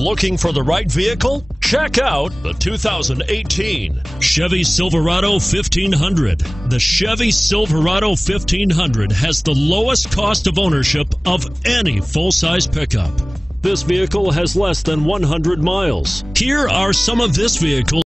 Looking for the right vehicle? Check out the 2018 Chevy Silverado 1500. The Chevy Silverado 1500 has the lowest cost of ownership of any full size pickup. This vehicle has less than 100 miles. Here are some of this vehicle's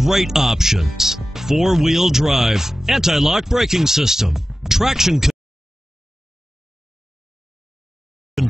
great options four wheel drive, anti lock braking system, traction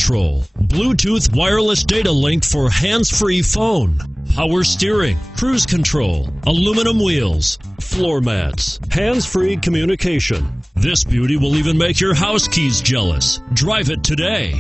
control, Bluetooth wireless data link for hands-free phone, power steering, cruise control, aluminum wheels, floor mats, hands-free communication. This beauty will even make your house keys jealous. Drive it today.